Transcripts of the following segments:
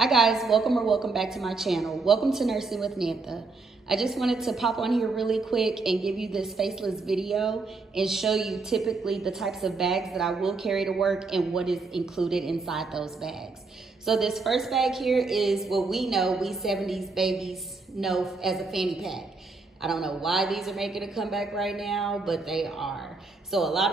Hi guys, welcome or welcome back to my channel. Welcome to Nursing with Nantha. I just wanted to pop on here really quick and give you this faceless video and show you typically the types of bags that I will carry to work and what is included inside those bags. So this first bag here is what we know, we 70s babies know as a fanny pack. I don't know why these are making a comeback right now, but they are. So a lot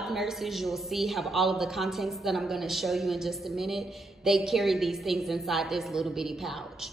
of nurses you'll see have all of the contents that I'm gonna show you in just a minute. They carry these things inside this little bitty pouch.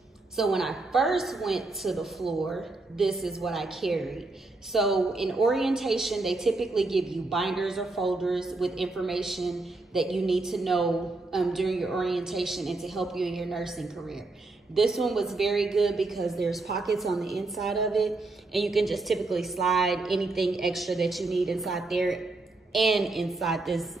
So when I first went to the floor, this is what I carried. So in orientation, they typically give you binders or folders with information that you need to know um, during your orientation and to help you in your nursing career. This one was very good because there's pockets on the inside of it and you can just typically slide anything extra that you need inside there and inside this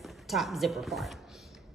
top zipper part.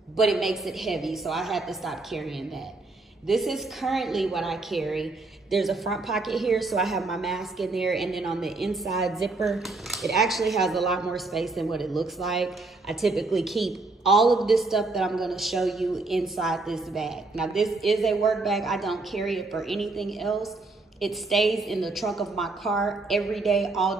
But it makes it heavy, so I had to stop carrying that. This is currently what I carry. There's a front pocket here, so I have my mask in there, and then on the inside zipper, it actually has a lot more space than what it looks like. I typically keep all of this stuff that I'm gonna show you inside this bag. Now this is a work bag. I don't carry it for anything else. It stays in the trunk of my car every day, all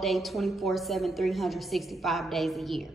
day, 24 7, 365 days a year.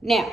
Now,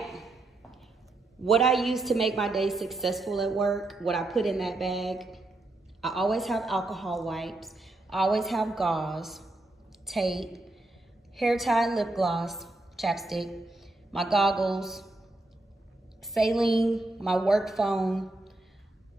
what I use to make my day successful at work, what I put in that bag, I always have alcohol wipes, I always have gauze, tape, hair tie lip gloss, chapstick, my goggles, saline, my work phone,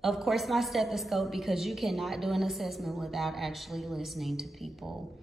of course, my stethoscope, because you cannot do an assessment without actually listening to people.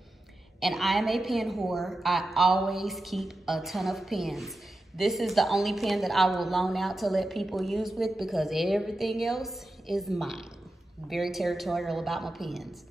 And I am a pen whore. I always keep a ton of pens. This is the only pen that I will loan out to let people use with because everything else is mine. Very territorial about my pens.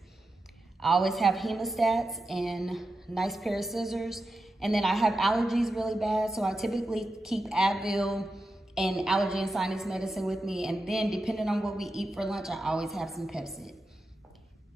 I always have hemostats and nice pair of scissors. And then I have allergies really bad, so I typically keep Advil and allergy and sinus medicine with me. And then depending on what we eat for lunch, I always have some Pepcid.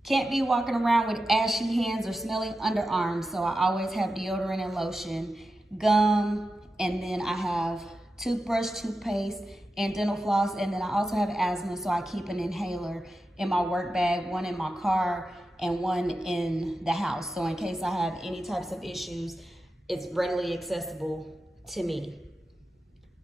Can't be walking around with ashy hands or smelly underarms, so I always have deodorant and lotion, gum, and then I have toothbrush, toothpaste, and dental floss. And then I also have asthma, so I keep an inhaler in my work bag, one in my car, and one in the house. So in case I have any types of issues, it's readily accessible to me.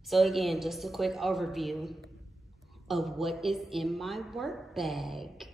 So again, just a quick overview of what is in my work bag.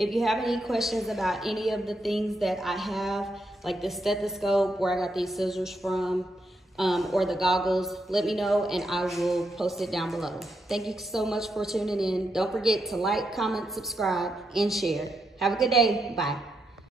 If you have any questions about any of the things that I have, like the stethoscope, where I got these scissors from, um, or the goggles, let me know and I will post it down below. Thank you so much for tuning in. Don't forget to like, comment, subscribe, and share. Have a good day. Bye.